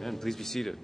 Amen. Please be seated.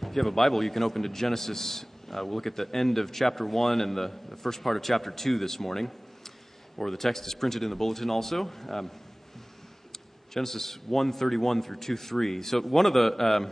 If you have a Bible, you can open to Genesis. Uh, we'll look at the end of chapter 1 and the, the, first part of chapter 2 this morning, or the text is printed in the bulletin also. Um, Genesis 1 31 through 2 3. So, one of the. Um,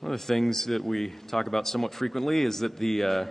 one of the things that we talk about somewhat frequently is that the, uh,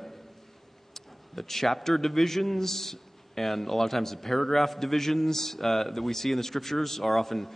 the chapter divisions and a lot of times the paragraph divisions uh, that we see in the scriptures are often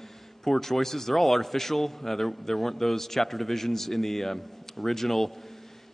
poor choices. They're all artificial. Uh, there, there weren't those chapter divisions in the um, original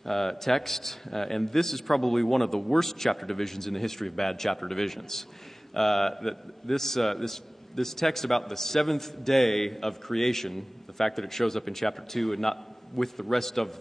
uh, text. Uh, and this is probably one of the worst chapter divisions in the history of bad chapter divisions. Uh, this, uh, this, this text about the seventh day of creation, the fact that it shows up in chapter 2 and not with the rest of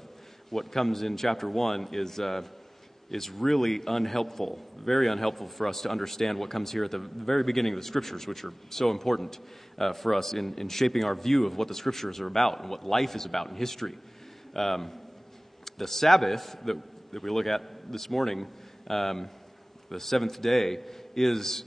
what comes in chapter 1, is uh, is really unhelpful, very unhelpful for us to understand what comes here at the very beginning of the scriptures, which are so important uh, for us in, in shaping our view of what the scriptures are about and what life is about in history. Um, the Sabbath that, that we look at this morning, um, the seventh day, is,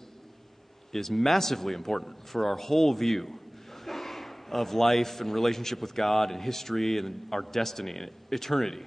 is massively important for our whole view of life and relationship with God and history and our destiny and eternity.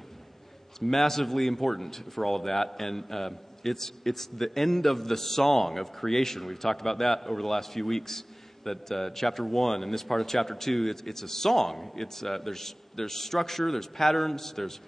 It's massively important for all of that, and uh, it's, it's the end of the song of creation. We've talked about that over the last few weeks. That uh, chapter one and this part of chapter two, it's, it's a song. It's, uh, there's, there's structure, there's patterns, there's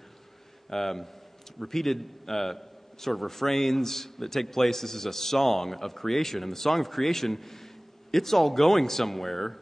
um, repeated uh, sort of refrains that take place. This is a song of creation. And the song of creation, it's all going somewhere,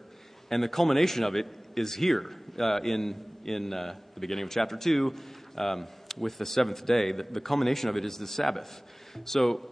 and the culmination of it is here uh, in, in uh, the beginning of chapter 2. Um, with the seventh day. The, the, culmination of it is the Sabbath. So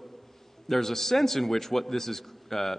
there's a sense in which what this is uh,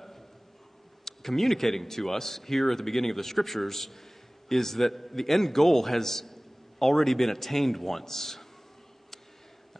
communicating to us here at the beginning of the scriptures is that the end goal has already been attained once.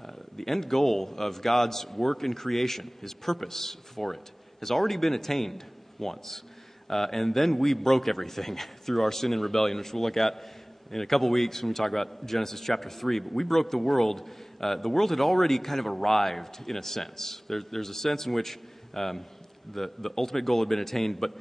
Uh, the end goal of God's work in creation, his purpose for it, has already been attained once. Uh, and then we broke everything through our sin and rebellion, which we'll look at in a couple weeks when we talk about Genesis chapter 3. But we broke the world. Uh, the world had already kind of arrived in a sense. There, there's a sense in which um, the, the ultimate goal had been attained. But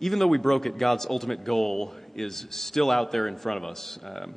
even though we broke it, God's ultimate goal is still out there in front of us. Um,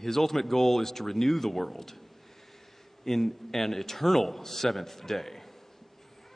his ultimate goal is to renew the world in an eternal seventh day,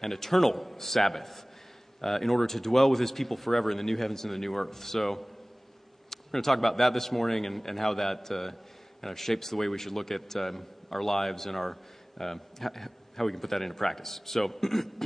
an eternal Sabbath, uh, in order to dwell with his people forever in the new heavens and the new earth. So, we're going to talk about that this morning and, and how that uh, kind of shapes the way we should look at um, our lives and our, uh, how we can put that into practice. So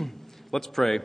let's pray, and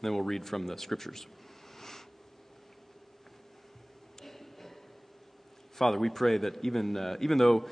then we'll read from the scriptures. Father, we pray that even, uh, even though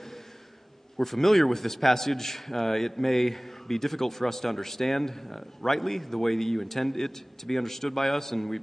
we're familiar with this passage, uh, it may be difficult for us to understand uh, rightly the way that you intend it to be understood by us, and we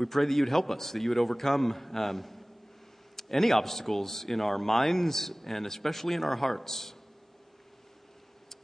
we pray that you would help us, that you would overcome um, any obstacles in our minds and especially in our hearts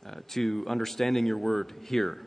uh, to understanding your word here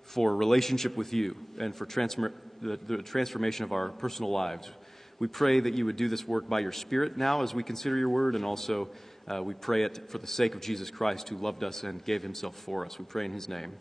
for relationship with you and for the, the transformation of our personal lives. We pray that you would do this work by your Spirit now as we consider your word, and also uh, we pray it for the sake of Jesus Christ who loved us and gave himself for us. We pray in his name.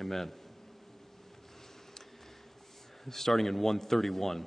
Amen starting in 131.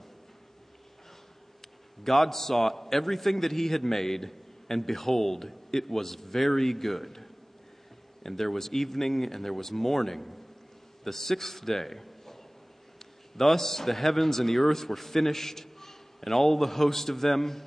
God saw everything that he had made, and behold, it was very good. And there was evening and there was morning, the sixth day. Thus the heavens and the earth were finished, and all the host of them.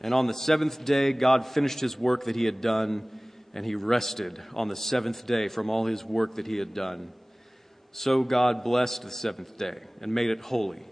And on the seventh day, God finished his work that he had done, and he rested on the seventh day from all his work that he had done. So God blessed the seventh day and made it holy,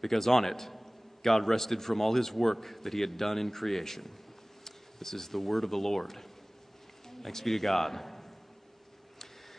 because on it God rested from all his work that he had done in creation. This is the word of the Lord. Thanks be to God.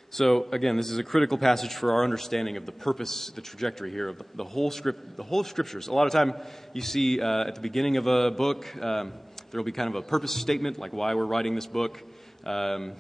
So again, this is a critical passage for our understanding of the purpose, the trajectory here of the whole script, the whole scriptures. A lot of time, you see uh, at the beginning of a book, um, there will be kind of a purpose statement, like why we're writing this book. Um,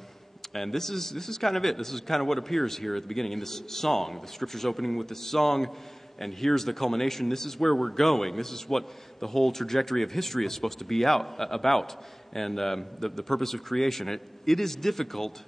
and this is, this is kind of it. This is kind of what appears here at the beginning in this song. The scripture's opening with this song, and here's the culmination. This is where we're going. This is what the whole trajectory of history is supposed to be out, uh, about, and um, the, the purpose of creation. It, it is difficult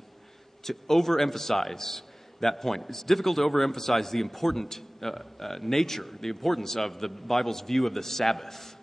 to overemphasize that point. It's difficult to overemphasize the important uh, uh, nature, the importance of the Bible's view of the Sabbath.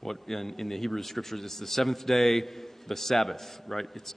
What in, in the Hebrew scriptures, it's the seventh day, the Sabbath, right? It's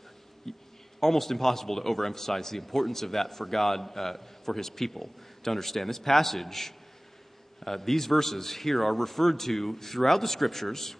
almost impossible to overemphasize the importance of that for God, uh, for His people to understand. This passage, uh, these verses here are referred to throughout the scriptures.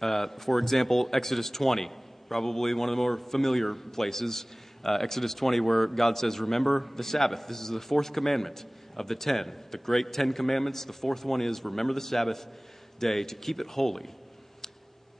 Uh, for example, Exodus 20, probably one of the more familiar places uh, Exodus 20, where God says, Remember the Sabbath. This is the fourth commandment of the ten, the great Ten Commandments. The fourth one is, Remember the Sabbath day to keep it holy.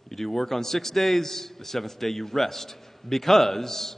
You do work on six days, the seventh day you rest. Because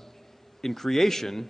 in creation,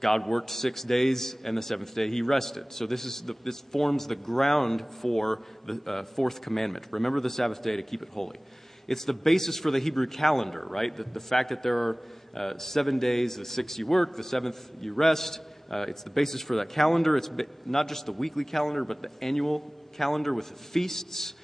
God worked six days, and the seventh day he rested. So this, is the, this forms the ground for the uh, fourth commandment. Remember the Sabbath day to keep it holy. It's the basis for the Hebrew calendar, right? The, the fact that there are uh, seven days, the six you work, the seventh you rest. Uh, it's the basis for that calendar. It's not just the weekly calendar, but the annual calendar with the feasts.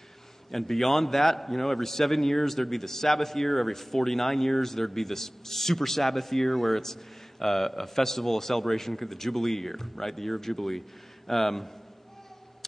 And beyond that, you know, every seven years there'd be the Sabbath year. Every 49 years there'd be this super Sabbath year where it's uh, a festival, a celebration, the Jubilee year, right? The year of Jubilee. Um,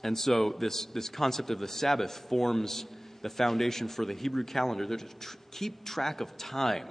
and so this, this concept of the Sabbath forms the foundation for the Hebrew calendar. They're to tr- keep track of time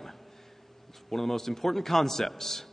one of the most important concepts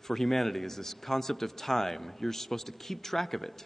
for humanity is this concept of time. You're supposed to keep track of it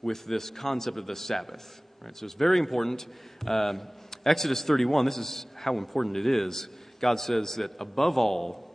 with this concept of the Sabbath. Right? So it's very important. Um, Exodus 31, this is how important it is. God says that above all,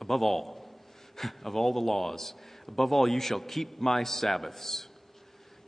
above all, of all the laws, above all, you shall keep my Sabbaths.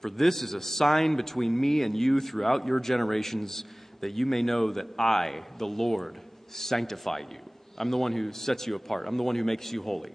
For this is a sign between me and you throughout your generations, that you may know that I, the Lord, sanctify you. I'm the one who sets you apart. I'm the one who makes you holy.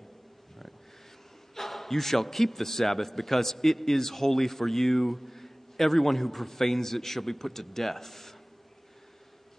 Right? You shall keep the Sabbath because it is holy for you. Everyone who profanes it shall be put to death.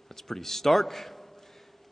That's pretty stark.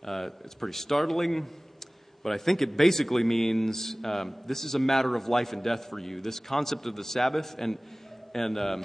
Uh, it's pretty startling. But I think it basically means um, this is a matter of life and death for you. This concept of the Sabbath and and um,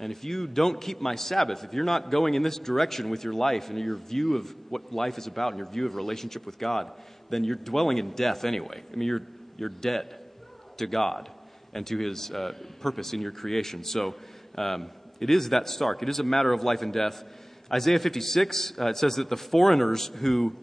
and if you don't keep my Sabbath, if you're not going in this direction with your life and your view of what life is about and your view of relationship with God, then you're dwelling in death anyway. I mean, you're, you're dead to God and to his uh, purpose in your creation. So um, it is that stark. It is a matter of life and death. Isaiah 56, uh, it says that the foreigners who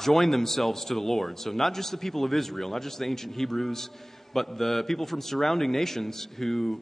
join themselves to the Lord, so not just the people of Israel, not just the ancient Hebrews, but the people from surrounding nations who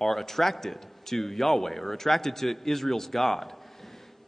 are attracted to Yahweh or attracted to Israel's God,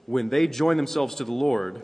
when they join themselves to the Lord,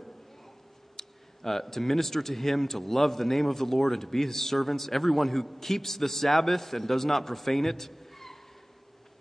uh, to minister to him, to love the name of the Lord, and to be his servants, everyone who keeps the Sabbath and does not profane it,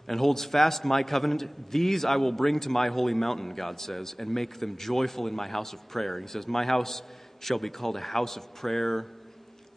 and holds fast my covenant, these I will bring to my holy mountain, God says, and make them joyful in my house of prayer. He says, My house shall be called a house of prayer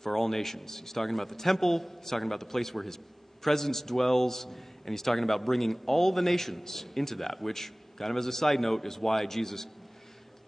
for all nations. He's talking about the temple, he's talking about the place where his presence dwells, and he's talking about bringing all the nations into that, which, kind of as a side note, is why Jesus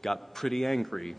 got pretty angry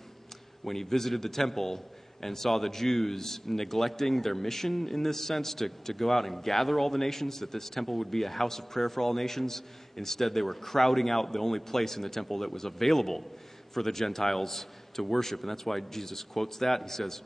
when he visited the temple and saw the Jews neglecting their mission in this sense to, to go out and gather all the nations, that this temple would be a house of prayer for all nations. Instead, they were crowding out the only place in the temple that was available for the Gentiles to worship. And that's why Jesus quotes that. He says,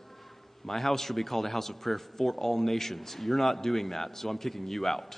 My house shall be called a house of prayer for all nations. You're not doing that, so I'm kicking you out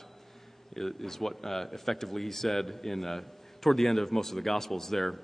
is what uh, effectively he said in uh, toward the end of most of the Gospels there,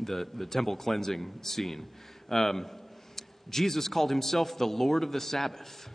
the, the temple cleansing scene. Um, Jesus called himself the Lord of the Sabbath,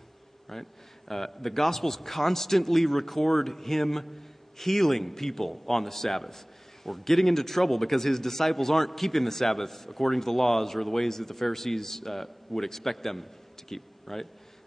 right? Uh, the Gospels constantly record him healing people on the Sabbath or getting into trouble because his disciples aren't keeping the Sabbath according to the laws or the ways that the Pharisees uh, would expect them to keep, right?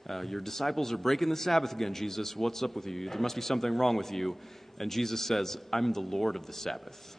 Uh, your disciples are breaking the Sabbath again, Jesus. What's up with you? There must be something wrong with you. And Jesus says, I'm the Lord of the Sabbath.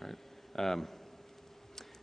Right? Um,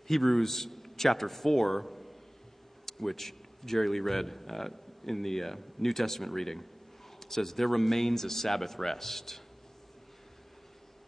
Hebrews chapter 4, which Jerry Lee read uh, in the uh, New Testament reading, says, There remains a Sabbath rest.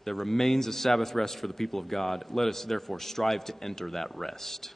There remains a Sabbath rest for the people of God. Let us therefore strive to enter that rest.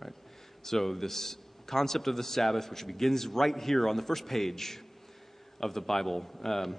Right? So, this concept of the Sabbath, which begins right here on the first page of the Bible, um,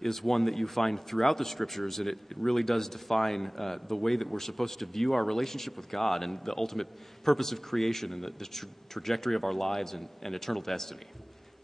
is one that you find throughout the scriptures, and it, it really does define uh, the way that we're supposed to view our relationship with God and the ultimate purpose of creation and the, the tra- trajectory of our lives and, and eternal destiny.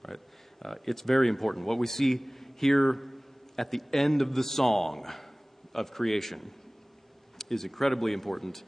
right? Uh, it's very important. What we see here at the end of the song of creation is incredibly important.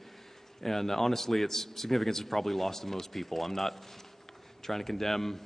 And honestly, its significance is probably lost to most people. I'm not trying to condemn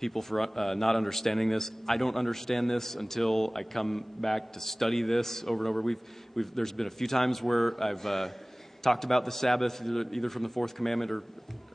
people for uh, not understanding this. I don't understand this until I come back to study this over and over. We've, we've, there's been a few times where I've uh, talked about the Sabbath, either from the Fourth Commandment or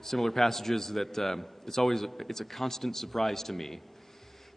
similar passages. That um, it's always it's a constant surprise to me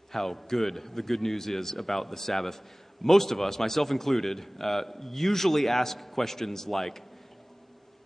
how good the good news is about the Sabbath. Most of us, myself included, uh, usually ask questions like,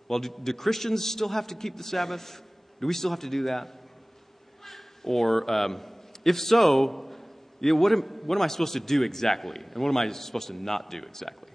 "Well, do, do Christians still have to keep the Sabbath? Do we still have to do that?" Or, um, if so, you know, what, am, what am I supposed to do exactly? And what am I supposed to not do exactly?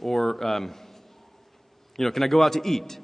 Or, um, you know, can I go out to eat?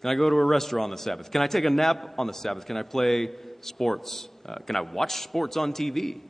Can I go to a restaurant on the Sabbath? Can I take a nap on the Sabbath? Can I play sports? Uh, can I watch sports on TV?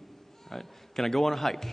Right? Can I go on a hike?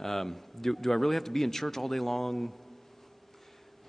Um, do, do I really have to be in church all day long?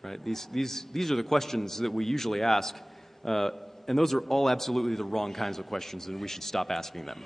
Right? These, these, these are the questions that we usually ask. Uh, and those are all absolutely the wrong kinds of questions, and we should stop asking them.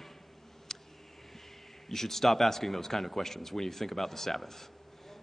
You should stop asking those kind of questions when you think about the Sabbath.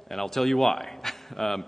And I'll tell you why. Um,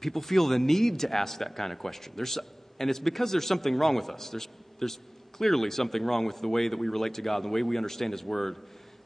people feel the need to ask that kind of question. There's, and it's because there's something wrong with us. There's, there's clearly something wrong with the way that we relate to God, and the way we understand His Word.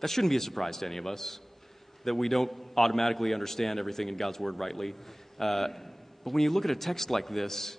That shouldn't be a surprise to any of us, that we don't automatically understand everything in God's Word rightly. Uh, but when you look at a text like this,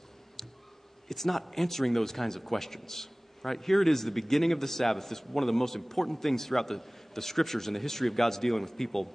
it's not answering those kinds of questions. Right? Here it is, the beginning of the Sabbath, this one of the most important things throughout the, the scriptures and the history of God's dealing with people.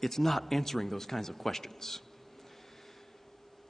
It's not answering those kinds of questions.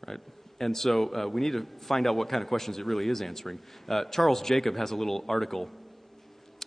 Right? And so uh, we need to find out what kind of questions it really is answering. Uh, Charles Jacob has a little article.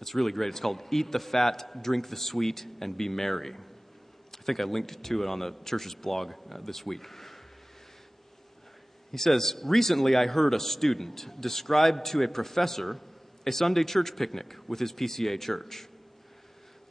It's really great. It's called Eat the Fat, Drink the Sweet, and Be Merry. I think I linked to it on the church's blog uh, this week. He says, Recently I heard a student describe to a professor a Sunday church picnic with his PCA church.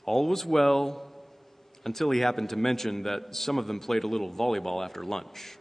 All was well until he happened to mention that some of them played a little volleyball after lunch.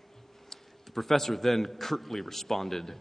The professor then curtly responded,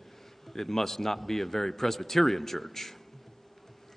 It must not be a very Presbyterian church.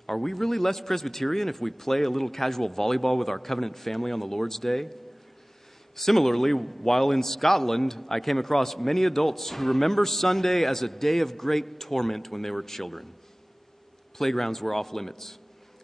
Are we really less Presbyterian if we play a little casual volleyball with our covenant family on the Lord's Day? Similarly, while in Scotland, I came across many adults who remember Sunday as a day of great torment when they were children. Playgrounds were off limits,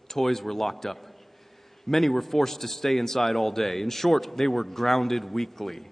toys were locked up. Many were forced to stay inside all day. In short, they were grounded weekly.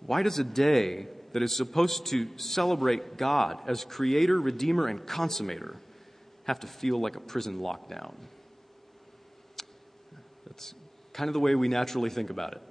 Why does a day that is supposed to celebrate God as creator, redeemer, and consummator have to feel like a prison lockdown? That's kind of the way we naturally think about it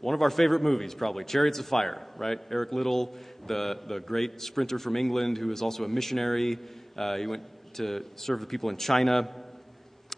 one of our favorite movies, probably Chariots of Fire, right? Eric Liddell, the, the great sprinter from England who is also a missionary. Uh, he went to serve the people in China.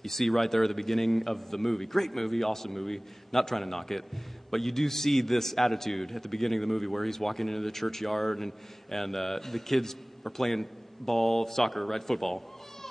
You see right there at the beginning of the movie. Great movie, awesome movie. Not trying to knock it. But you do see this attitude at the beginning of the movie where he's walking into the churchyard and, and uh, the kids are playing ball, soccer, right? Football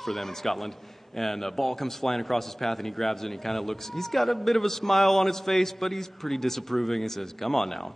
for them in Scotland and a ball comes flying across his path and he grabs it and he kind of looks he's got a bit of a smile on his face but he's pretty disapproving. He says come on now.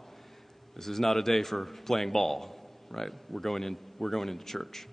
This is not a day for playing ball right? We're going in we're going into church.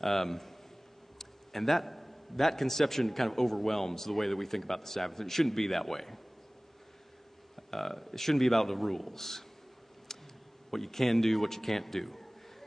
Um, and that that conception kind of overwhelms the way that we think about the sabbath. It shouldn't be that way. Uh, it shouldn't be about the rules. What you can do what you can't do.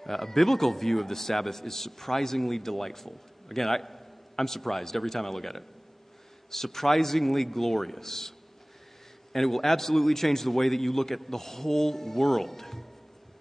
Uh, a biblical view of the sabbath is surprisingly delightful. Again i I'm surprised every time I look at it. Surprisingly glorious. And it will absolutely change the way that you look at the whole world.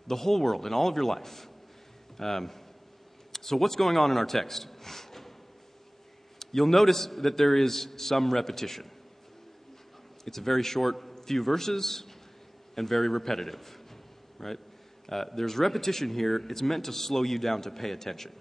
The whole world and all of your life. Um, so, what's going on in our text? You'll notice that there is some repetition. It's a very short few verses and very repetitive, right? Uh, there's repetition here. It's meant to slow you down to pay attention,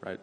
right?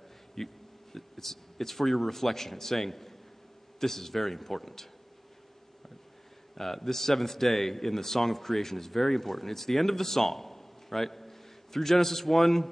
It's, it's for your reflection. It's saying, this is very important. Uh, this seventh day in the Song of Creation is very important. It's the end of the song, right? Through Genesis 1,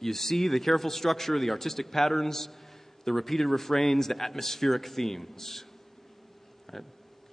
you see the careful structure, the artistic patterns, the repeated refrains, the atmospheric themes. Right?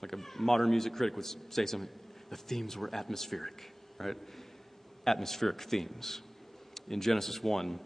Like a modern music critic would say something, the themes were atmospheric, right? Atmospheric themes in Genesis 1.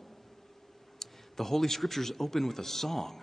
The Holy Scriptures open with a song.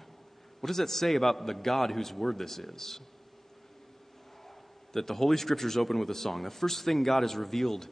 What does that say about the God whose word this is? That the Holy Scriptures open with a song. The first thing God has revealed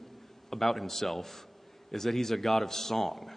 about himself is that he's a God of song,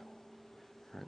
right?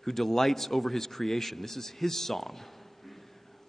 who delights over his creation. This is his song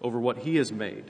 over what he has made.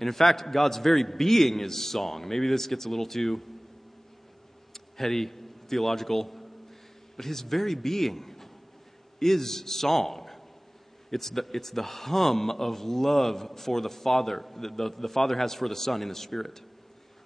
And in fact, God's very being is song. Maybe this gets a little too heady, theological, but his very being is song. It's the, it's the hum of love for the Father, the, the, the Father has for the Son in the Spirit.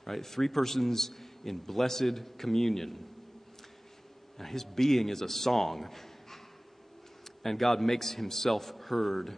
Right? Three persons in blessed communion. Now, his being is a song, and God makes himself heard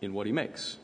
in what he makes.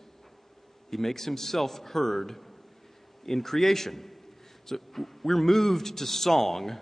He makes himself heard in creation. So we're moved to song,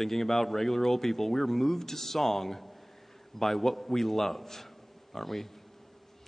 thinking about regular old people, we're moved to song by what we love, aren't we?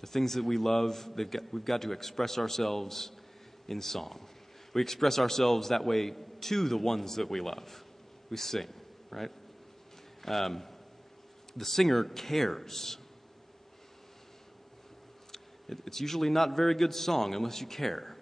The things that we love, got, we've got to express ourselves in song. We express ourselves that way to the ones that we love. We sing, right? Um, the singer cares. It, it's usually not very good song unless you care.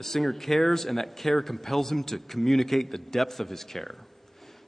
The singer cares, and that care compels him to communicate the depth of his care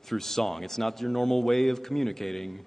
through song. It's not your normal way of communicating,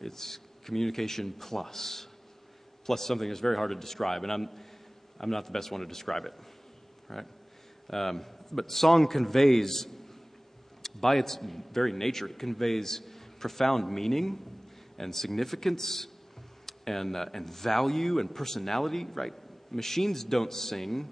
it's communication plus. Plus something that's very hard to describe, and I'm, I'm not the best one to describe it. Right? Um, but song conveys, by its very nature, it conveys profound meaning and significance and, uh, and value and personality, right? Machines don't sing.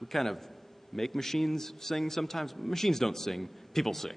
We kind of make machines sing sometimes. Machines don't sing, people sing.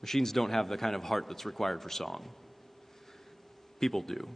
Machines don't have the kind of heart that's required for song. People do.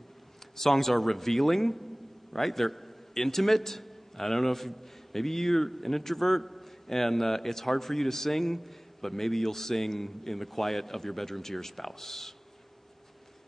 Songs are revealing, right? They're intimate. I don't know if maybe you're an introvert and uh, it's hard for you to sing, but maybe you'll sing in the quiet of your bedroom to your spouse.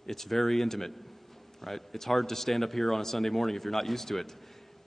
It's very intimate right? It's hard to stand up here on a Sunday morning if you're not used to it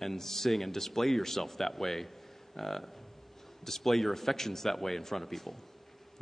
and sing and display yourself that way, uh, display your affections that way in front of people,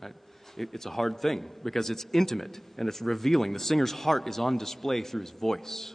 right? It, it's a hard thing because it's intimate and it's revealing. The singer's heart is on display through his voice.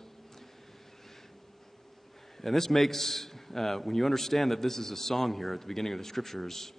And this makes, uh, when you understand that this is a song here at the beginning of the scriptures,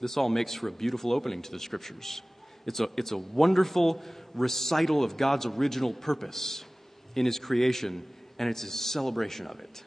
this all makes for a beautiful opening to the scriptures. It's a, it's a wonderful recital of God's original purpose in His creation, and it's His celebration of it.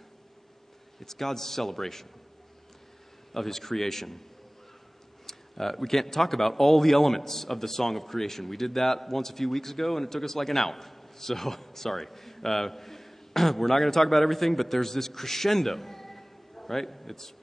It's God's celebration of His creation. Uh, we can't talk about all the elements of the song of creation. We did that once a few weeks ago, and it took us like an hour. So, sorry. Uh, we're not going to talk about everything, but there's this crescendo, right? It's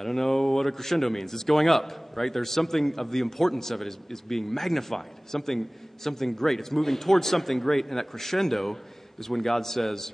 I don't know what a crescendo means. It's going up, right? There's something of the importance of it is, is being magnified, something, something great. It's moving towards something great, and that crescendo is when God says,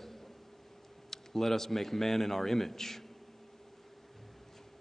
Let us make man in our image.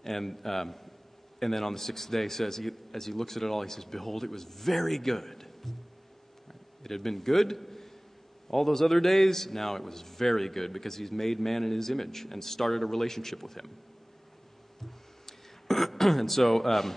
And, um, and then on the sixth day says, he, as he looks at it all, he says, Behold, it was very good. It had been good all those other days. Now it was very good because he's made man in his image and started a relationship with him. and so um,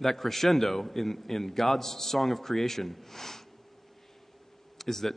that crescendo in, in God's song of creation is that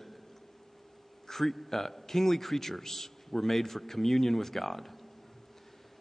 cre- uh, kingly creatures were made for communion with God,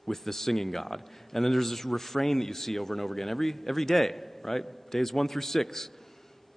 with the singing God. And then there's this refrain that you see over and over again every, every day, right? Days one through six.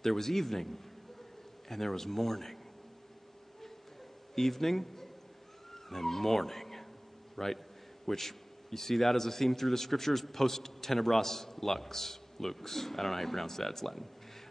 There was evening and there was morning. Evening and then morning, right? Which you see that as a theme through the scriptures, post tenebras lux, lux. I don't know how you pronounce that, it's Latin.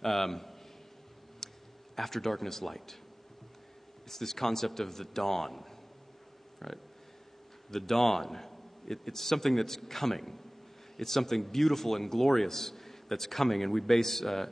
Um, after darkness, light. It's this concept of the dawn, right? The dawn. It, it's something that's coming. It's something beautiful and glorious that's coming, and we base, uh,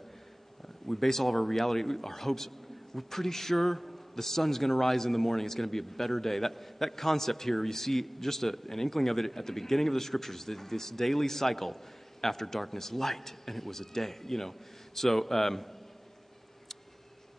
we base all of our reality, our hopes. We're pretty sure the sun's going to rise in the morning. It's going to be a better day. That, that concept here, you see just a, an inkling of it at the beginning of the scriptures, the, this daily cycle after darkness, light, and it was a day, you know. So, um,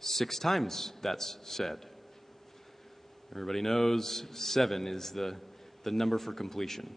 six times that's said. Everybody knows seven is the, the number for completion,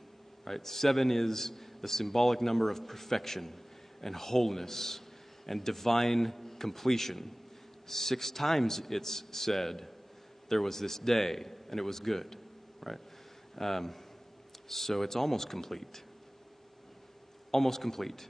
right? Seven is the symbolic number of perfection and wholeness and divine completion. Six times it's said, there was this day, and it was good, right? Um, so it's almost complete. Almost complete.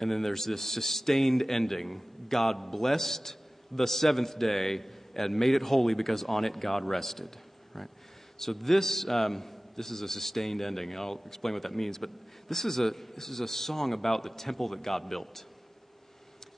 And then there's this sustained ending. God blessed the seventh day and made it holy because on it God rested. Right? So this, um, this is a sustained ending, and I'll explain what that means. But this is, a, this is a song about the temple that God built.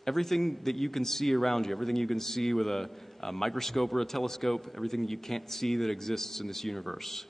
Everything that you can see around you, everything you can see with a, a microscope or a telescope, everything you can't see that exists in this universe,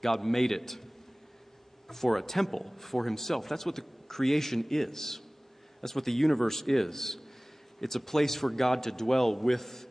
God made it for a temple, for Himself. That's what the creation is. That's what the universe is. It's a place for God to dwell with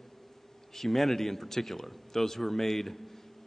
humanity in particular, those who are made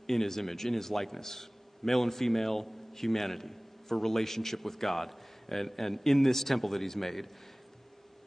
in His image, in His likeness, male and female humanity, for relationship with God, and, and in this temple that He's made.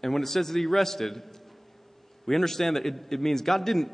And when it says that He rested, we understand that it, it means God didn't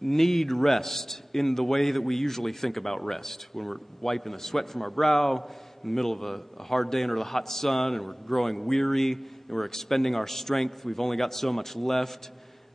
need rest in the way that we usually think about rest. When we're wiping the sweat from our brow in the middle of a, a, hard day under the hot sun and we're growing weary and we're expending our strength, we've only got so much left.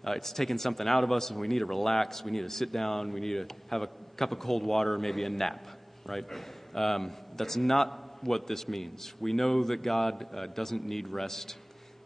Uh, it's taken something out of us and we need to relax. We need to sit down. We need to have a cup of cold water, maybe a nap, right? Um, that's not what this means. We know that God uh, doesn't need rest,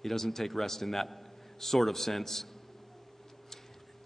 He doesn't take rest in that sort of sense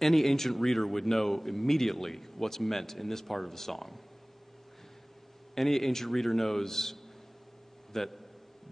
any ancient reader would know immediately what's meant in this part of the song. Any ancient reader knows that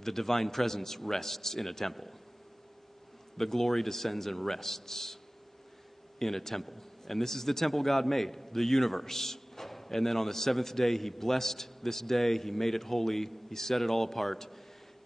the divine presence rests in a temple. The glory descends and rests in a temple. And this is the temple God made, the universe. And then on the seventh day, he blessed this day, he made it holy, he set it all apart.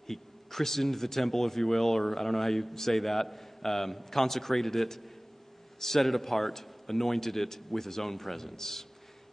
He christened the temple, if you will, or I don't know how you say that, um, consecrated it set it apart, anointed it with his own presence.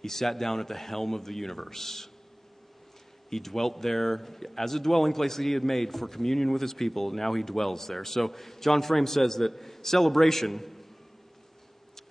He sat down at the helm of the universe. He dwelt there as a dwelling place that he had made for communion with his people. Now he dwells there. So John Frame says that celebration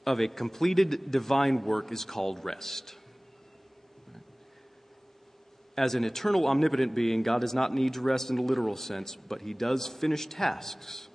of a completed divine work is called rest. As an eternal, omnipotent being, God does not need to rest in a literal sense, but he does finish tasks.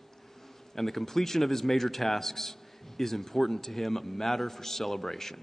And the completion of his major tasks is important to him, a matter for celebration.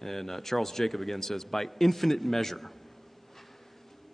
And uh, Charles Jacob again says, by infinite measure,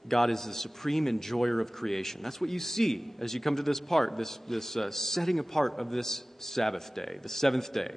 God is the supreme enjoyer of creation. That's what you see as you come to this part, this, this uh, setting apart of this Sabbath day, the seventh day.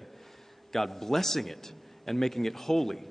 God blessing it and making it holy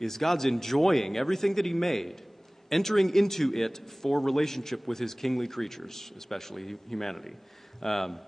is God's enjoying everything that He made, entering into it for relationship with His kingly creatures, especially humanity. Um,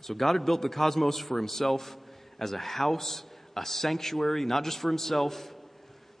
so God had built the cosmos for himself as a house, a sanctuary, not just for himself,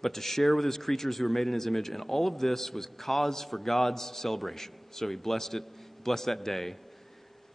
but to share with his creatures who were made in his image. And all of this was cause for God's celebration. So he blessed it, blessed that day,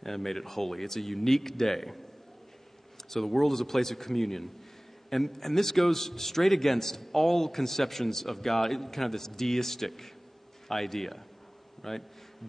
and made it holy. It's a unique day. So the world is a place of communion. And, and this goes straight against all conceptions of God, kind of this deistic idea, right?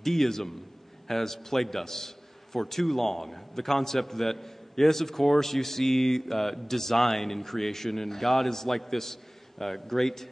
Deism has plagued us for too long. The concept that, yes, of course, you see uh, design in creation, and God is like this uh, great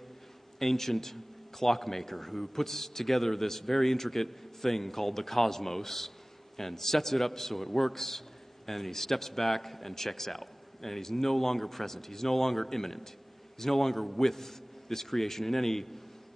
ancient clockmaker who puts together this very intricate thing called the cosmos and sets it up so it works, and he steps back and checks out. And he's no longer present, he's no longer immanent, he's no longer with this creation in any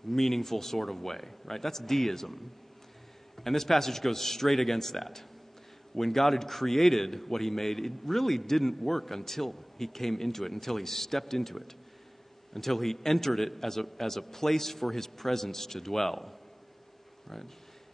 meaningful sort of way, right? That's deism. And this passage goes straight against that when God had created what he made, it really didn't work until he came into it, until he stepped into it, until he entered it as a, as a place for his presence to dwell. Right?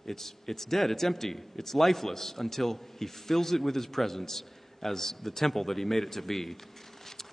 It's, it's dead, it's empty, it's lifeless until he fills it with his presence as the temple that he made it to be.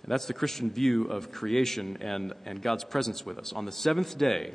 And that's the Christian view of creation and, and God's presence with us. On the seventh day,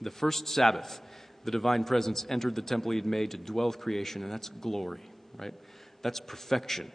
the first Sabbath, the divine presence entered the temple he had made to dwell with creation, and that's glory, right? That's perfection.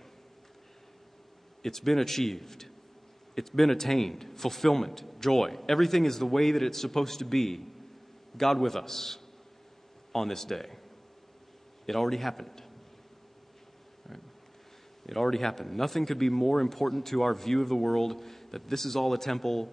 It's been achieved, it's been attained, fulfillment, joy. Everything is the way that it's supposed to be. God with us on this day. It already happened. It already happened. Nothing could be more important to our view of the world that this is all a temple,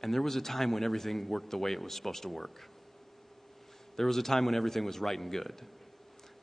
and there was a time when everything worked the way it was supposed to work. There was a time when everything was right and good.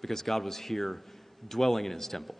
because God was here dwelling in his temple.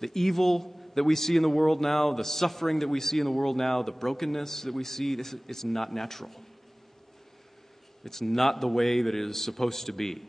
The evil that we see in the world now, the suffering that we see in the world now, the brokenness that we see, this, it's not natural. It's not the way that it is supposed to be.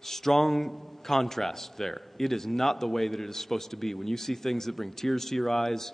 Strong contrast there. It is not the way that it is supposed to be. When you see things that bring tears to your eyes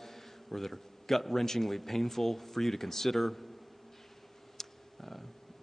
or that are gut wrenchingly painful for you to consider, uh,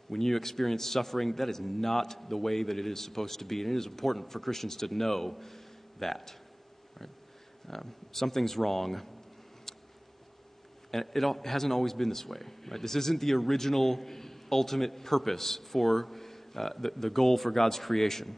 when you experience suffering, that is not the way that it is supposed to be. And it is important for Christians to know that. Um, something's wrong. And it hasn't always been this way. Right? This isn't the original, ultimate purpose for uh, the, the goal for God's creation.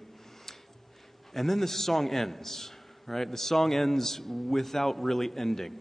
And then the song ends, right? The song ends without really ending.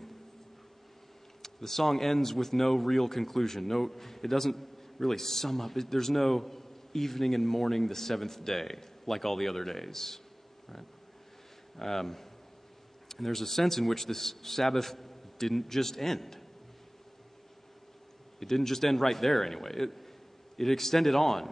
The song ends with no real conclusion. No, it doesn't really sum up. There's no evening and morning the seventh day like all the other days. Right? Um, and there's a sense in which this Sabbath didn't just end. It didn't just end right there, anyway. It, it extended on.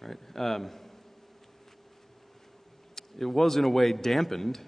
Right? Um, it was, in a way, dampened,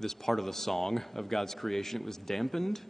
this part of the song of God's creation. It was dampened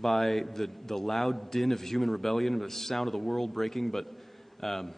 by the, the loud din of human rebellion, the sound of the world breaking, but, um,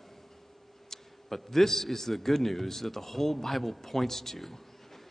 but this is the good news that the whole Bible points to.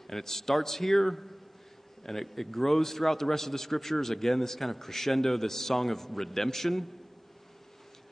And it starts here and it, it grows throughout the rest of the scriptures. Again, this kind of crescendo, this song of redemption,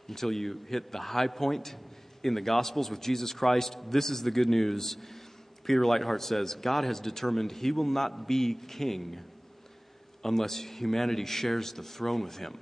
until you hit the high point in the Gospels with Jesus Christ. This is the good news. Peter Leithart says God has determined he will not be king unless humanity shares the throne with him.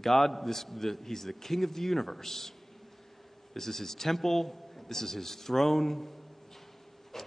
God, this, the, He's the king of the universe. This is His temple, this is His throne,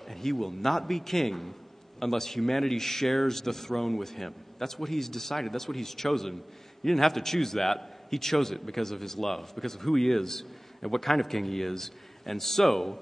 and He will not be king unless humanity shares the throne with him. That's what he's decided, that's what he's chosen. He didn't have to choose that. He chose it because of his love, because of who he is and what kind of king he is. And so,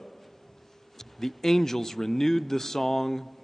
the angels renewed the song,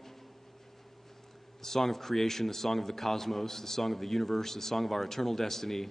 the song of creation, the song of the cosmos, the song of the universe, the song of our eternal destiny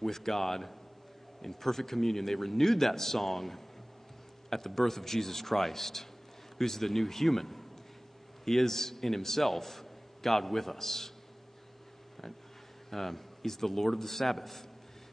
with God in perfect communion. They renewed that song at the birth of Jesus Christ, who's the new human he is in himself God with us. Right? Um, he's the Lord of the Sabbath.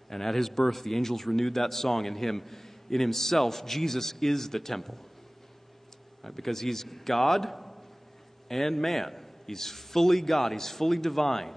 And at his birth, the angels renewed that song in him. In himself, Jesus is the temple. Right? Because he's God and man. He's fully God, he's fully divine.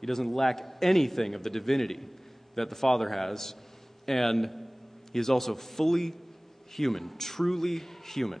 He doesn't lack anything of the divinity that the Father has. And he is also fully human, truly human.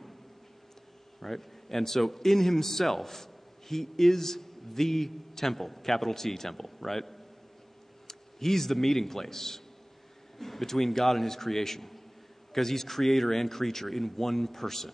Right? And so, in himself, he is the temple, capital T temple, right? He's the meeting place between God and his creation because he's creator and creature in one person.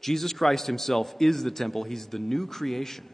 Jesus Christ himself is the temple, he's the new creation.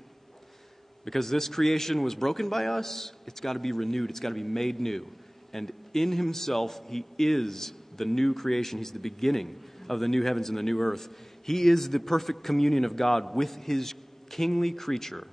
Because this creation was broken by us, it's got to be renewed, it's got to be made new. And in himself, he is the new creation, he's the beginning of the new heavens and the new earth. He is the perfect communion of God with his kingly creature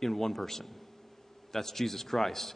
in one person. That's Jesus Christ.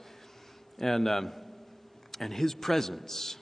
And, um, and his presence,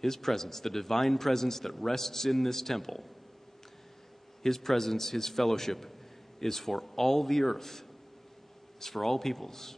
his presence, the divine presence that rests in this temple, his presence, his fellowship is for all the earth, it's for all peoples.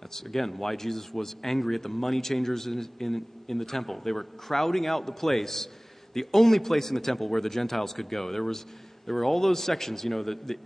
That's, again, why Jesus was angry at the money changers in, in, in the temple. They were crowding out the place the only place in the temple where the Gentiles could go. There, was, there were all those sections, you know, the, the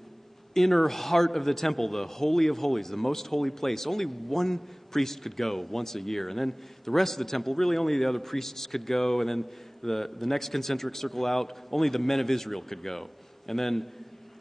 inner heart of the temple, the Holy of Holies, the most holy place. Only one priest could go once a year. And then the rest of the temple, really only the other priests could go. And then the, the next concentric circle out, only the men of Israel could go. And then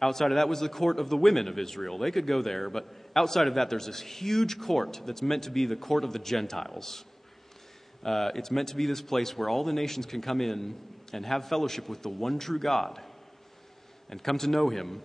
outside of that was the court of the women of Israel. They could go there, but outside of that, there's this huge court that's meant to be the court of the Gentiles. Uh, it's meant to be this place where all the nations can come in and have fellowship with the one true God and come to know Him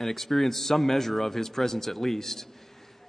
and experience some measure of His presence at least,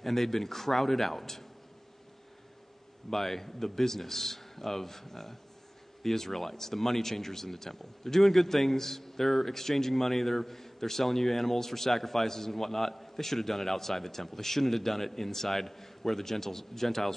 and they'd been crowded out by the business of, uh, the Israelites, the money changers in the temple. They're doing good things. They're exchanging money. They're, they're selling you animals for sacrifices and whatnot. They should have done it outside the temple. They shouldn't have done it inside where the Gentiles,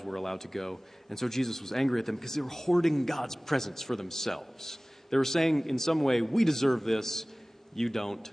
were allowed to go. And so Jesus was angry at them because they were hoarding God's presence for themselves. They were saying, in some way, we deserve this, you don't.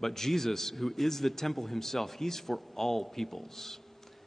But Jesus, who is the temple himself, he's for all peoples.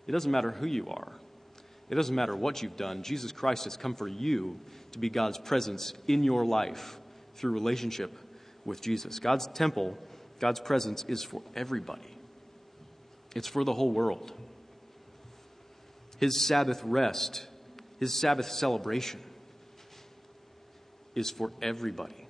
It doesn't matter who you are. It doesn't matter what you've done. Jesus Christ has come for you to be God's presence in your life through relationship with Jesus. God's temple, God's presence is for everybody, it's for the whole world. His Sabbath rest, his Sabbath celebration is for everybody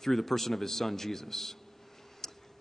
through the person of his son Jesus.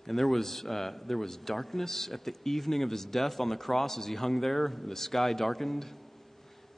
And there was, uh, there was darkness at the evening of his death on the cross as he hung there. The sky darkened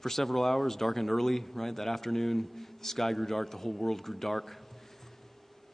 for several hours, darkened early, right? That afternoon, the sky grew dark, the whole world grew dark.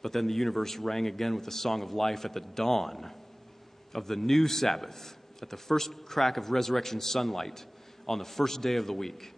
But then the universe rang again with the song of life at the dawn of the new Sabbath, at the first crack of resurrection sunlight on the first day of the week.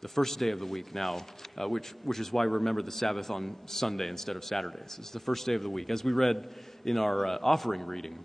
The first day of the week now, uh, which, which is why we remember the Sabbath on Sunday instead of Saturdays. It's the first day of the week. As we read in our uh, offering reading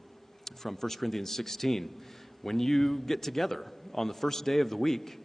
from 1 Corinthians 16. When you get together on the first day of the week,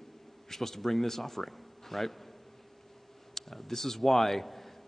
you're supposed to bring this offering, right? Uh, this is why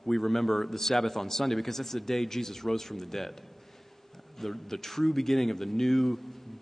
we remember the Sabbath on Sunday, because that's the day Jesus rose from the dead. The, the true beginning of the new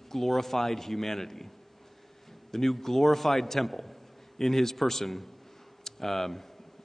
glorified humanity, the new glorified temple in his person. Um,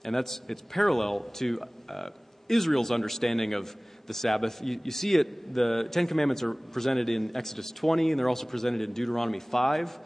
and that's it's parallel to uh, Israel's understanding of the Sabbath. You, you, see it, the Ten Commandments are presented in Exodus 20, and they're also presented in Deuteronomy 5.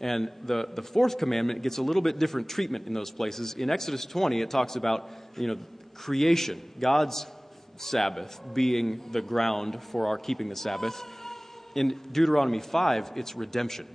And the, the fourth commandment gets a little bit different treatment in those places. In Exodus 20, it talks about, you know, creation, God's Sabbath being the ground for our keeping the Sabbath. In Deuteronomy 5, it's redemption,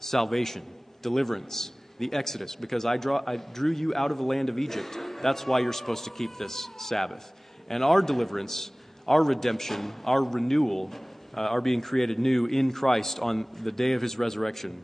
salvation, deliverance, the Exodus, because I, draw, I drew you out of the land of Egypt. That's why you're supposed to keep this Sabbath. And our deliverance, our redemption, our renewal, uh, our being created new in Christ on the day of his resurrection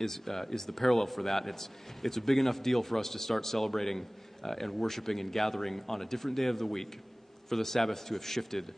is, uh, is the parallel for that. It's, it's a big enough deal for us to start celebrating uh, and worshiping and gathering on a different day of the week for the Sabbath to have shifted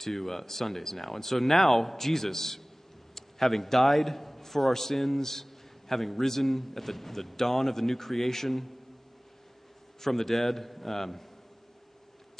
to uh, Sundays now. And so now, Jesus, having died for our sins, having risen at the, the dawn of the new creation from the dead, um,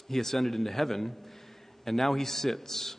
he ascended into heaven, and now he sits,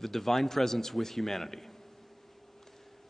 the divine presence with humanity.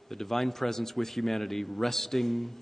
The divine presence with humanity, resting,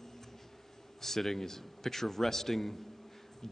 sitting is picture of resting,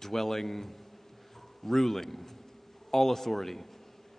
dwelling, ruling, all authority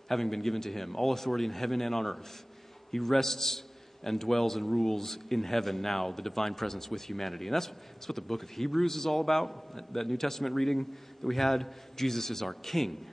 having been given to him, all authority in heaven and on earth. He rests and dwells and rules in heaven now, the divine presence with humanity. And that's, that's what the book of Hebrews is all about, that, that New Testament reading that we had. Jesus is our king,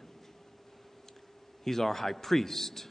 he's our high priest,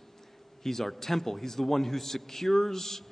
he's our temple, he's the one who secures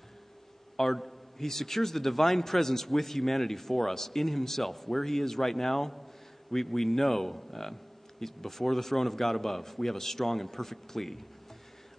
our. He secures the divine presence with humanity for us in himself. Where he is right now, we, we know uh, he's before the throne of God above. We have a strong and perfect plea,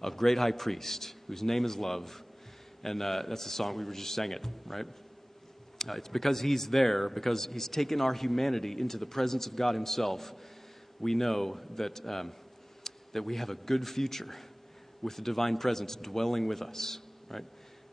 a great high priest whose name is love and uh, that's the song we were just sang it, right? Uh, it's because He's there, because He's taken our humanity into the presence of God Himself, we know that, um, that we have a good future with the divine presence dwelling with us, right?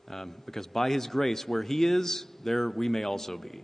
Um, because by His grace, where He is, there we may also be.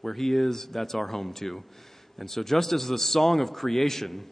Where He is, that's our home too. And so, just as the song of creation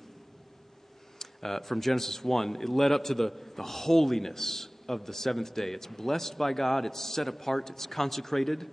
uh, from Genesis 1, it led up to the, the holiness of the seventh day. It's blessed by God, it's set apart, it's consecrated.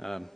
Um,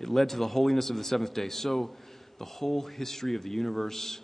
it led to the holiness of the seventh day. So the whole history of the universe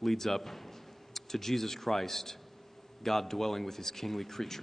leads up to Jesus Christ, God dwelling with his kingly creature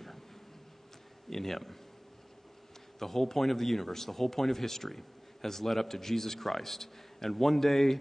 in him. The whole point of the universe, the whole point of history, has led up to Jesus Christ. And one day,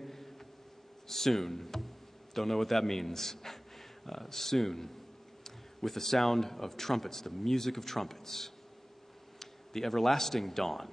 soon, don't know what that means, uh, soon, with the sound of trumpets, the music of trumpets. The everlasting dawn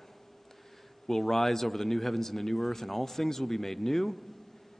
will rise over the new heavens and the new earth, and all things will be made new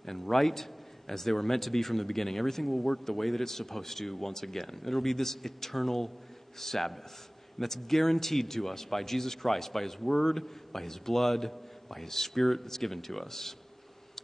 and right as they were meant to be from the beginning. Everything will work the way that it's supposed to once again. It will be this eternal Sabbath. And that's guaranteed to us by Jesus Christ, by His Word, by His blood, by His Spirit that's given to us.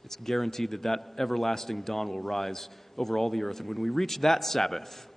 It's guaranteed that that everlasting dawn will rise over all the earth. And when we reach that Sabbath,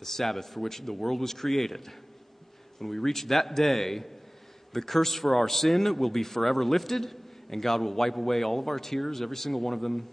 the Sabbath for which the world was created, when we reach that day, the curse for our sin will be forever lifted, and God will wipe away all of our tears, every single one of them,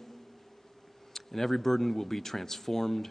and every burden will be transformed.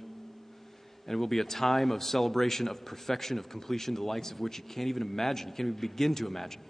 And it will be a time of celebration, of perfection, of completion, the likes of which you can't even imagine. You can't even begin to imagine.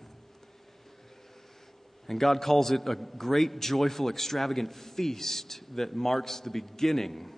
And God calls it a great, joyful, extravagant feast that marks the beginning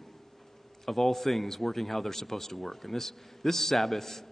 of all things working how they're supposed to work. And this, this Sabbath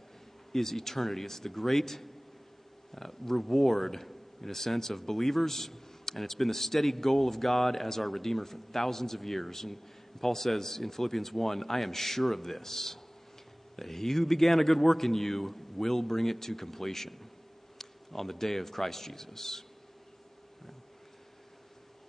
is eternity. It's the great uh, reward, in a sense, of believers. And it's been the steady goal of God as our Redeemer for thousands of years. And, Paul says in Philippians 1 I am sure of this, that he who began a good work in you will bring it to completion on the day of Christ Jesus.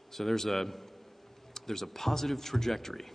So there's a, there's a positive trajectory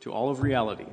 to all of reality.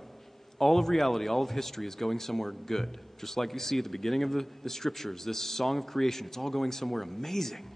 All of reality, all of history is going somewhere good. Just like you see at the beginning of the, the scriptures, this song of creation, it's all going somewhere amazing.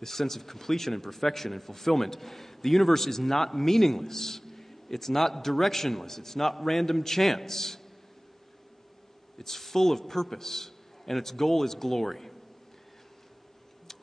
This sense of completion and perfection and fulfillment. The universe is not meaningless, it's not directionless, it's not random chance. It's full of purpose, and its goal is glory.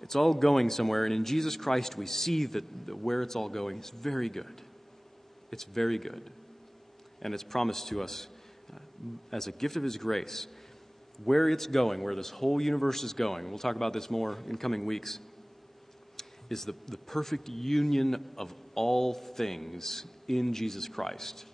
It's all going somewhere, and in Jesus Christ we see that, that where it's all going is very good. It's very good. And it's promised to us uh, as a gift of His grace. Where it's going, where this whole universe is going, we'll talk about this more in coming weeks, is the, the perfect union of all things in Jesus Christ.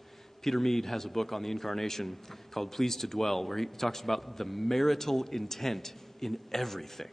Peter Mead has a book on the incarnation called Pleased to Dwell, where he talks about the marital intent in everything.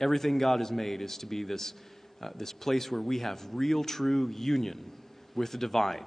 Everything God has made is to be this, uh, this place where we have real, true union with the divine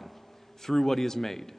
through what He has made.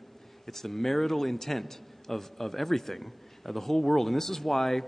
It's the marital intent of, of everything, of the whole world. And this is why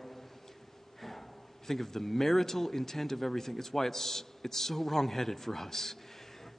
think of the marital intent of everything. It's why it's, it's so wrongheaded for us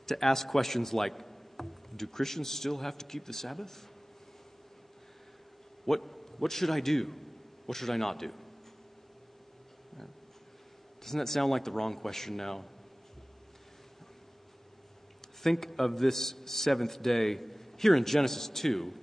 to ask questions like Do Christians still have to keep the Sabbath? What, what should I do? What should I not do? Doesn't that sound like the wrong question now? Think of this seventh day here in Genesis 2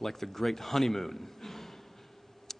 like the great honeymoon.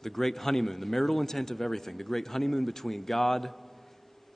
The great honeymoon, the marital intent of everything, the great honeymoon between God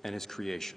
and His creation.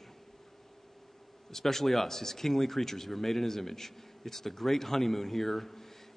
Especially us, His kingly creatures who are made in His image. It's the great honeymoon here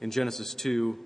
in Genesis 2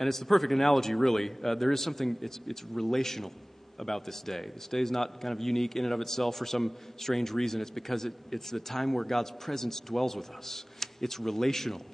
and it's the perfect analogy, really. Uh, there is something, it's, it's relational about this day. This day is not kind of unique in and of itself for some strange reason. It's because it, it's the time where God's presence dwells with us. It's relational,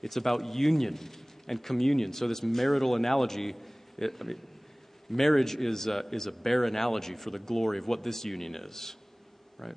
it's about union and communion. So, this marital analogy, it, I mean, marriage is a, is a bare analogy for the glory of what this union is, right?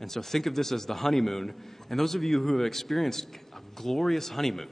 And so, think of this as the honeymoon. And those of you who have experienced a glorious honeymoon,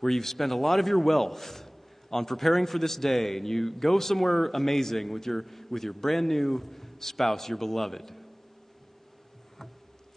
where you've spent a lot of your wealth on preparing for this day and you go somewhere amazing with your, with your brand new spouse, your beloved,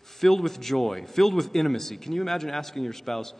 filled with joy, filled with intimacy. Can you imagine asking your spouse,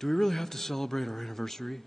Do we really have to celebrate our anniversary?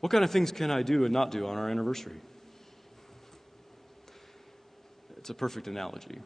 What kind of things can I do and not do on our anniversary? It's a perfect analogy.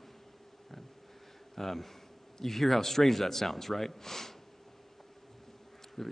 Um, you hear how strange that sounds, right?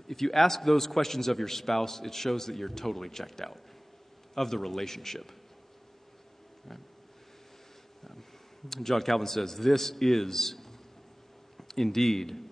If you ask those questions of your spouse, it shows that you're totally checked out of the relationship. Right? Um, John Calvin says, This is indeed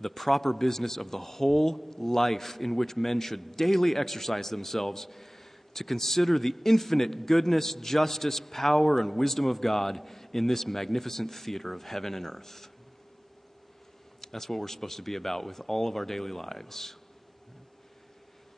the proper business of the whole life in which men should daily exercise themselves to consider the infinite goodness, justice, power, and wisdom of God in this magnificent theater of heaven and earth. That's what we're supposed to be about with all of our daily lives.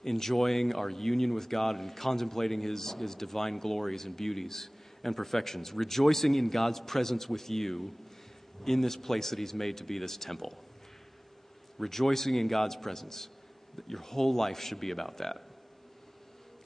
Enjoying our union with God and contemplating His, His divine glories and beauties and perfections. Rejoicing in God's presence with you in this place that He's made to be this temple. Rejoicing in God's presence. Your whole life should be about that.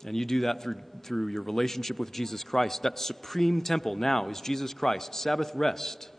And you do that through, through your relationship with Jesus Christ. That supreme temple now is Jesus Christ. Sabbath rest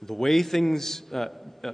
the way things uh, uh,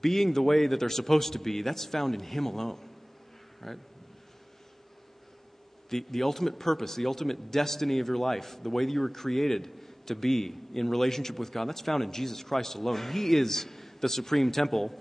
being the way that they're supposed to be, that's found in Him alone, right? The, the ultimate purpose, the ultimate destiny of your life, the way that you were created to be in relationship with God, that's found in Jesus Christ alone. He is the supreme temple,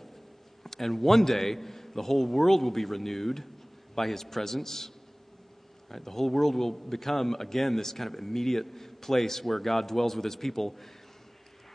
and one day the whole world will be renewed by His presence. Right? The whole world will become, again, this kind of immediate place where God dwells with His people.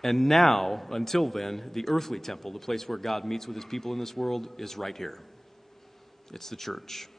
And now, until then, the earthly temple, the place where God meets with his people in this world, is right here. It's the church.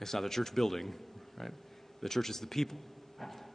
It's not the church building, right? The church is the people,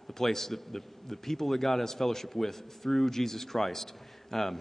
the place, the, the, the people that God has fellowship with through Jesus Christ. Um,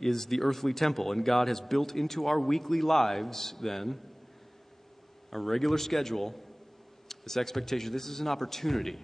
is the earthly temple, and God has built into our weekly lives, then, a regular schedule, this expectation. This is an opportunity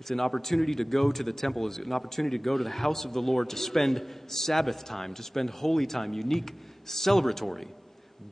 it's an opportunity to go to the temple, it's an opportunity to go to the house of the Lord to spend Sabbath time, to spend holy time, unique, celebratory,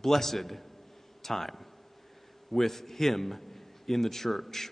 blessed time with Him in the church.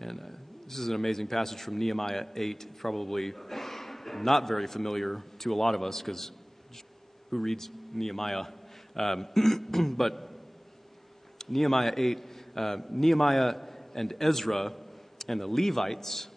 And uh, this is an amazing passage from Nehemiah 8, probably not very familiar to a lot of us because who reads Nehemiah? Um, but Nehemiah 8, uh, Nehemiah and Ezra and the Levites,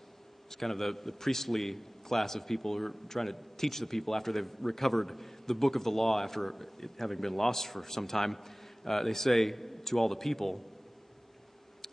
it's kind of the, the priestly class of people who are trying to teach the people after they've recovered the book of the law after it having been lost for some time. Uh, they say to all the people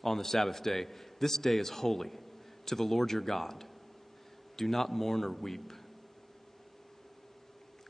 on the Sabbath day, This day is holy to the Lord your God. Do not mourn or weep.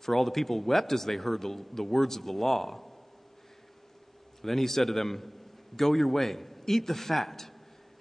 For all the people wept as they heard the, the words of the law. Then he said to them, Go your way, eat the fat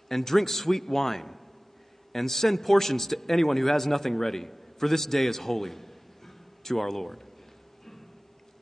and drink sweet wine, and send portions to anyone who has nothing ready, for this day is holy to our Lord.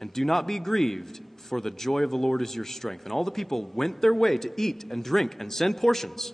And do not be grieved, for the joy of the Lord is your strength. And all the people went their way to eat and drink and send portions,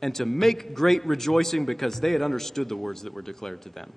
and to make great rejoicing because they had understood the words that were declared to them.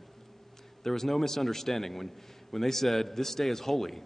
There was no misunderstanding when, when they said, This day is holy,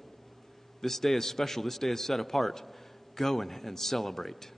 this day is special, this day is set apart. Go and, and celebrate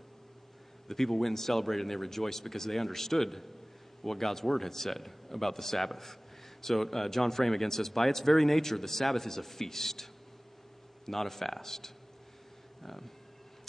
the people went and celebrated and they rejoiced because they understood what God's word had said about the Sabbath. So uh, John Frame again says, by its very nature, the Sabbath is a feast, not a fast. Um,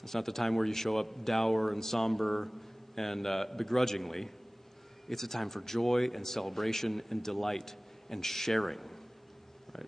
it's not the time where you show up dour and somber and uh, begrudgingly. It's a time for joy and celebration and delight and sharing Right?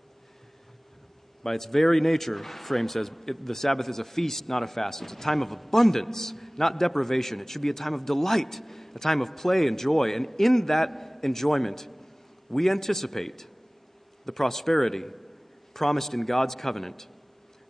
by its very nature, Frame says, it, the Sabbath is a feast, not a fast. It's a time of abundance, not deprivation. It should be a time of delight, a time of play and joy. And in that enjoyment, we anticipate the prosperity promised in God's covenant,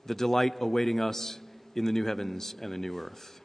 the delight awaiting us in the new heavens and the new earth.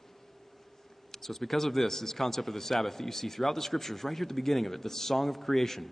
So it's because of this, this concept of the Sabbath, that you see throughout the scriptures, right here at the beginning of it, the song of creation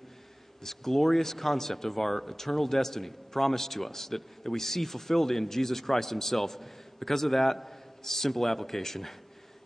this glorious concept of our eternal destiny promised to us that, that we see fulfilled in Jesus Christ Himself. Because of that simple application,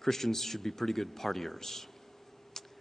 Christians should be pretty good partiers,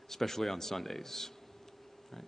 especially on Sundays, right?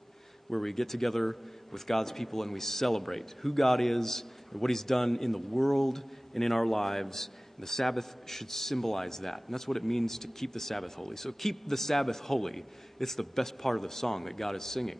where we get together with God's people and we celebrate who God is and what He's done in the world and in our lives. And the Sabbath should symbolize that. And that's what it means to keep the Sabbath holy. So keep the Sabbath holy. It's the best part of the song that God is singing.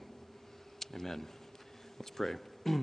Amen. Let's pray.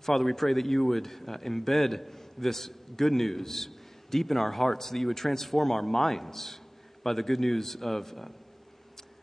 Father, we pray that you would uh, embed this good news deep in our hearts, that you would transform our minds by the good news of, uh,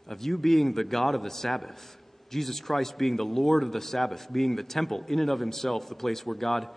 of you being the God of the Sabbath, Jesus Christ being the Lord of the Sabbath, being the temple in and of himself, the place where God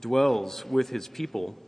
dwells with his people.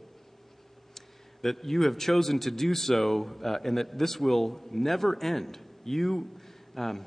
That you have chosen to do so, uh, and that this will never end you, um,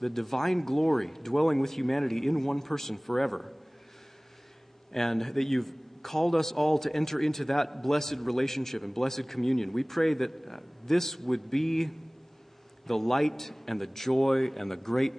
the divine glory dwelling with humanity in one person forever. And that you've called us all to enter into that blessed relationship and blessed communion. We pray that uh, this would be the light and the joy and the great,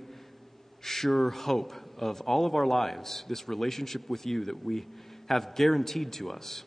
sure hope of all of our lives, this relationship with you that we have guaranteed to us.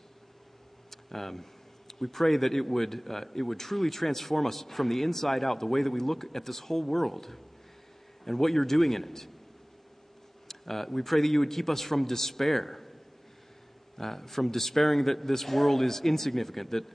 Um, we pray that it would, uh, it would truly transform us from the inside out, the way that we look at this whole world and what you're doing in it. Uh, we pray that you would keep us from despair, uh, from despairing that this world is insignificant, that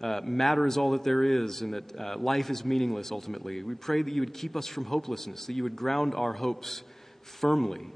uh, matter is all that there is and that uh, life is meaningless ultimately. We pray that you would keep us from hopelessness, that you would ground our hopes firmly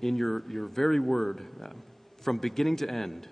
in your, your very word uh, from beginning to end,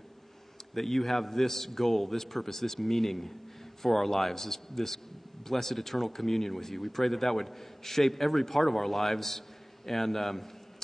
that you have this goal, this purpose, this meaning for our lives, this, this blessed eternal communion with you. We pray that that would shape every part of our lives and um,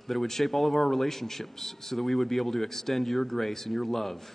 that it would shape all of our relationships so that we would be able to extend your grace and your love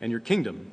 and your kingdom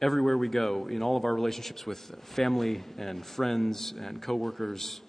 everywhere we go in all of our relationships with family and friends and coworkers